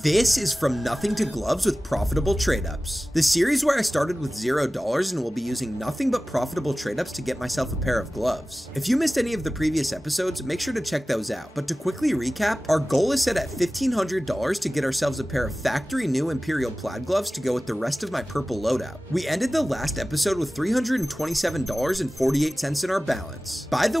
This is From Nothing to Gloves with Profitable Trade Ups, the series where I started with $0 and will be using nothing but profitable trade ups to get myself a pair of gloves. If you missed any of the previous episodes, make sure to check those out. But to quickly recap, our goal is set at $1,500 to get ourselves a pair of factory new Imperial plaid gloves to go with the rest of my purple loadout. We ended the last episode with $327.48 in our balance. By the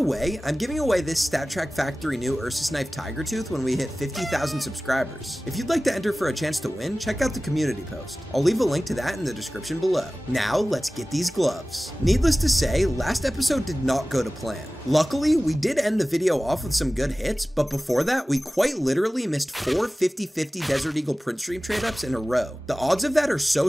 way, I'm giving away this StatTrak Factory new Ursus Knife Tiger Tooth when we hit 50,000 subscribers. If you'd like to enter for a chance to win, check out the community post. I'll leave a link to that in the description below. Now, let's get these gloves. Needless to say, last episode did not go to plan. Luckily, we did end the video off with some good hits, but before that, we quite literally missed four 50-50 Desert Eagle print stream trade-ups in a row. The odds of that are so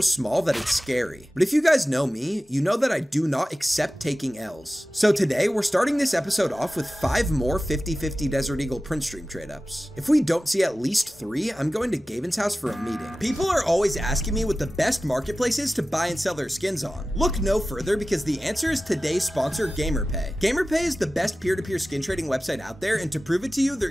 small that it's scary. But if you guys know me, you know that I do not accept taking L's. So today, we're starting this episode off with five more 50-50 Desert Eagle print stream trade-ups. If we don't see at least three, I'm going to Gaben's house for a meeting. People are always asking me what the best marketplace is to buy and sell their skins on. Look no further because the answer is today's sponsor, GamerPay. GamerPay is the best peer-to-peer skin trading website out there, and to prove it to you, they're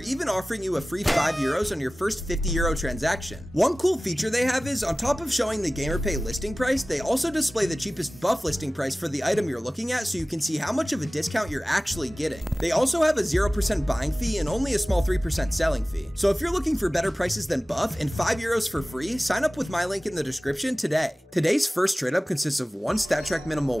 even offering you a free 5 euros on your first 50 euro transaction. One cool feature they have is, on top of showing the GamerPay listing price, they also display the cheapest buff listing price for the item you're looking at so you can see how much of a discount you're actually getting. They also have a 0% buying fee and only a small 3% selling fee. So if you're looking for better prices than buff and 5 euros for free, sign up with my link in the description today. Today's first trade up consists of one Stat StatTrak minimal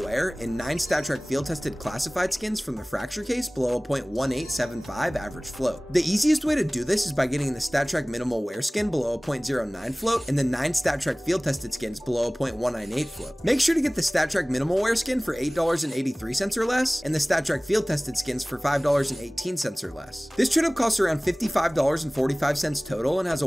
wear and nine Stat StatTrak field tested classified skins from the fracture case below a 0.1875 average float. The easiest way to do this is by getting the Stat StatTrak minimal wear skin below a 0.09 float and the nine Stat StatTrak field tested skins below a 0.198 float. Make sure to get the Stat StatTrak minimal wear skin for $8.83 or less and the Stat StatTrak field tested skins for $5.18 or less. This trade up costs around $55.45 total and has a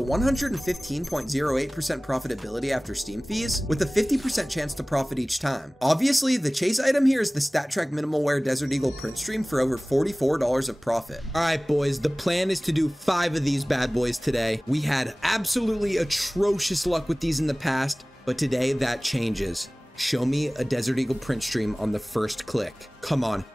115.08% profitability after Steam fees with a 50% chance to profit each time. Obviously, the chase item here is the StatTrak minimal wear Desert Eagle print stream for over $44 of profit. All right, boys, the plan is to do five of these bad boys today. We had absolutely atrocious luck with these in the past, but today that changes. Show me a Desert Eagle print stream on the first click. Come on,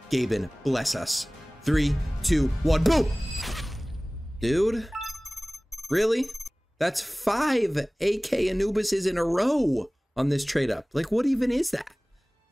Gaben, bless us. Three, two, one, boom! Dude, really? That's five AK Anubises in a row on this trade up. Like, what even is that?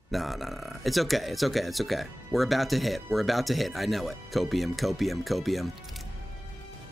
No, no, no, no. It's okay. It's okay. It's okay. We're about to hit. We're about to hit. I know it. Copium, copium, copium.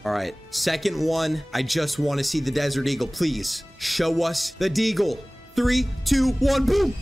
All right. Second one. I just want to see the Desert Eagle. Please show us the Deagle. Three, two, one, boom.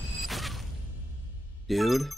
Dude,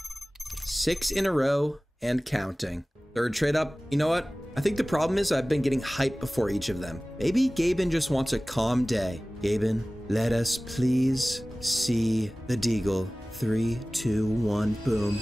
six in a row and counting. Third trade up. You know what? I think the problem is I've been getting hyped before each of them. Maybe Gaben just wants a calm day. Gaben, let us please see the Deagle. Three, two, one, boom.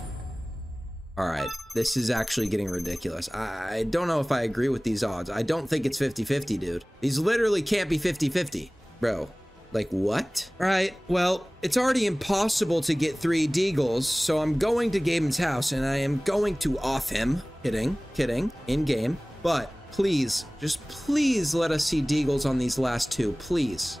All right, this is actually getting ridiculous. I don't know if I agree with these odds. I don't think it's 50-50, dude. These literally can't be 50-50. Bro, like what? All right, well, it's already impossible to get three Deagles, so I'm going to Gaben's house and I am going to off him. Kidding, kidding, in game. But please, just please let us see Deagles on these last two, please.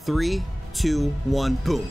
Three, two, one, boom.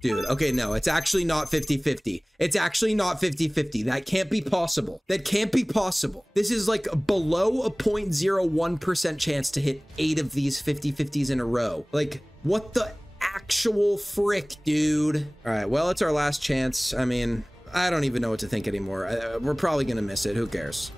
Dude, okay, no, it's actually not 50-50. It's actually not 50-50. That can't be possible. That can't be possible. This is like below a 0.01% chance to hit eight of these 50-50s in a row. Like, what the actual frick, dude? All right, well, it's our last chance. I mean, I don't even know what to think anymore. Uh, we're probably gonna miss it. Who cares?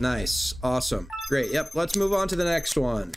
Nice. Awesome. Great. Yep, let's move on to the next one.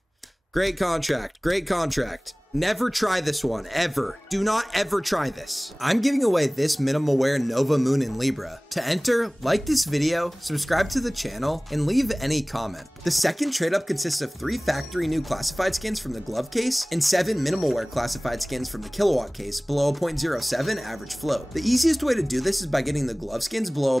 Great contract. Great contract. Never try this one, ever. Do not ever try this. I'm giving away this minimal wear Nova Moon in Libra. To enter, like this video, subscribe to the channel, and leave any comment. The second trade up consists of three factory new classified skins from the glove case and seven minimal wear classified skins from the kilowatt case below a 0.07 average float. The easiest way to do this is by getting the glove skins below a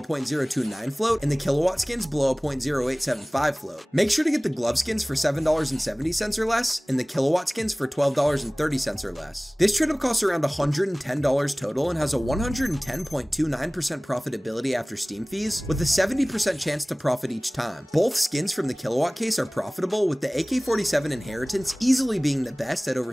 0.029 float and the kilowatt skins below a 0.0875 float. Make sure to get the glove skins for $7.70 or less and the kilowatt skins for $12 $2.30 or less. This trade up costs around $110 total and has a 110.29% profitability after Steam fees, with a 70% chance to profit each time. Both skins from the Kilowatt case are profitable, with the AK-47 Inheritance easily being the best at over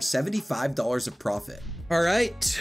$75 of profit. All right,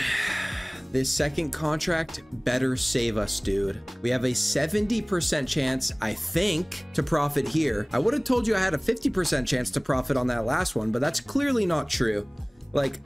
this second contract better save us, dude. We have a 70% chance, I think, to profit here. I would have told you I had a 50% chance to profit on that last one, but that's clearly not true. Like,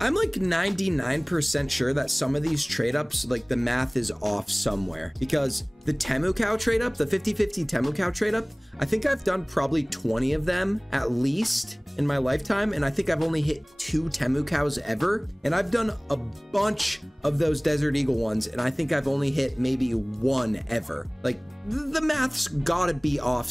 I'm like 99% sure that some of these trade ups, like the math is off somewhere because the Temu Cow trade up, the 50-50 Temu Cow trade up, I think I've done probably 20 of them at least in my lifetime. And I think I've only hit two Temu Cows ever. And I've done a bunch of those Desert Eagle ones. And I think I've only hit maybe one ever. Like the math's gotta be off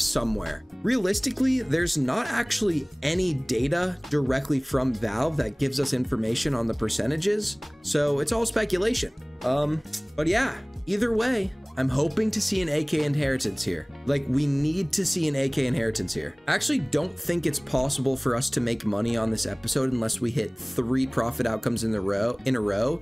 somewhere. Realistically, there's not actually any data directly from Valve that gives us information on the percentages, so it's all speculation. Um, but yeah, either way, I'm hoping to see an AK inheritance here. Like, we need to see an AK inheritance here. I actually don't think it's possible for us to make money on this episode unless we hit three profit outcomes in the row in a row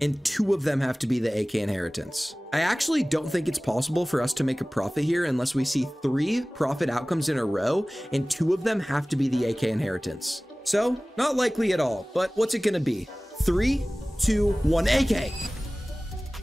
and two of them have to be the AK inheritance. I actually don't think it's possible for us to make a profit here unless we see three profit outcomes in a row, and two of them have to be the AK inheritance. So, not likely at all, but what's it gonna be? Three, two, one, AK!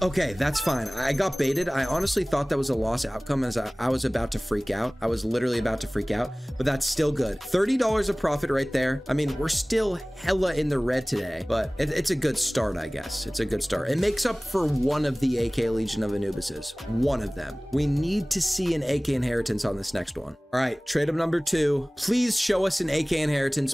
Okay, that's fine. I got baited. I honestly thought that was a loss outcome as I, I, was about to freak out. I was literally about to freak out, but that's still good. $30 of profit right there. I mean, we're still hella in the red today, but it, it's a good start, I guess. It's a good start. It makes up for one of the AK Legion of Anubises. One of them. We need to see an AK inheritance on this next one. All right, trade up number two. Please show us an AK inheritance,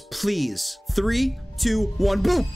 please. Three, two, one, boom.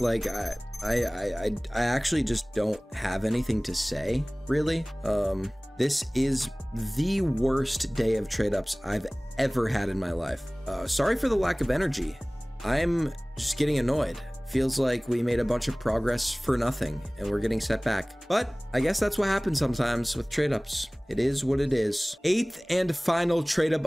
Like, I... I, I, I actually just don't have anything to say, really. Um, this is the worst day of trade ups I've ever had in my life. Uh, sorry for the lack of energy. I'm just getting annoyed. Feels like we made a bunch of progress for nothing and we're getting set back. But I guess that's what happens sometimes with trade ups. It is what it is. Eighth and final trade up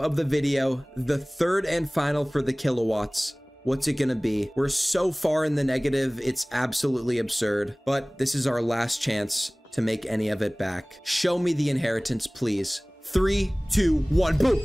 of the video, the third and final for the kilowatts. What's it gonna be? We're so far in the negative, it's absolutely absurd. But this is our last chance to make any of it back. Show me the inheritance, please. Three, two, one, boom!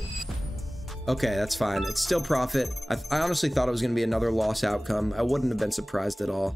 Okay, that's fine. It's still profit. I, I honestly thought it was gonna be another loss outcome. I wouldn't have been surprised at all.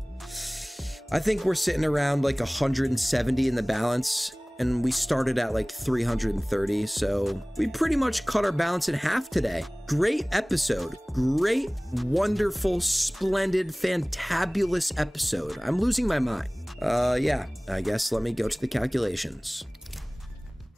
I think we're sitting around like 170 in the balance and we started at like 330 so we pretty much cut our balance in half today. Great episode. Great wonderful splendid fantabulous episode. I'm losing my mind. Uh yeah i guess let me go to the calculations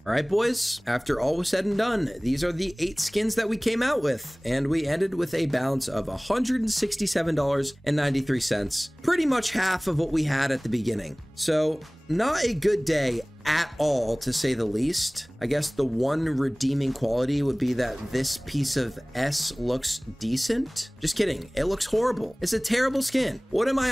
all right, boys, after all was said and done, these are the eight skins that we came out with, and we ended with a balance of $167.93, pretty much half of what we had at the beginning. So, not a good day at all, to say the least. I guess the one redeeming quality would be that this piece of S looks decent. Just kidding, it looks horrible. It's a terrible skin. What am I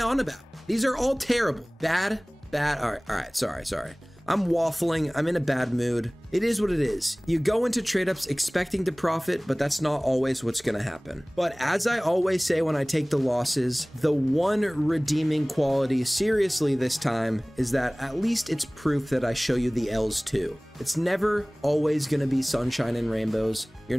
on about? These are all terrible. Bad, bad. All right, all right, sorry, sorry. I'm waffling. I'm in a bad mood. It is what it is. You go into trade ups expecting to profit, but that's not always what's going to happen. But as I always say when I take the losses, the one redeeming quality, seriously this time, is that at least it's proof that I show you the L's too. It's never always going to be sunshine and rainbows. You're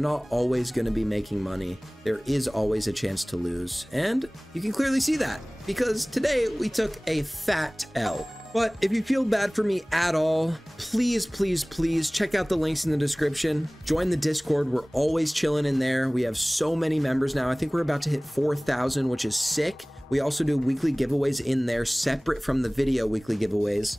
not always going to be making money. There is always a chance to lose. And you can clearly see that because today we took a fat L. But if you feel bad for me at all, please, please, please check out the links in the description. Join the Discord. We're always chilling in there. We have so many members now. I think we're about to hit 4,000, which is sick. We also do weekly giveaways in there separate from the video weekly giveaways,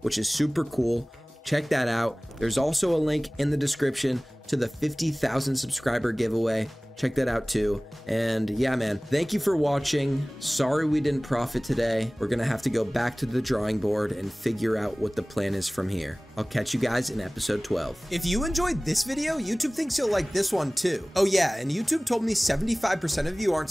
which is super cool. Check that out. There's also a link in the description to the 50,000 subscriber giveaway check that out too. And yeah, man, thank you for watching. Sorry we didn't profit today. We're gonna have to go back to the drawing board and figure out what the plan is from here. I'll catch you guys in episode 12. If you enjoyed this video, YouTube thinks you'll like this one too. Oh yeah, and YouTube told me 75% of you aren't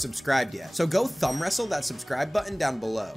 subscribed yet. So go thumb wrestle that subscribe button down below.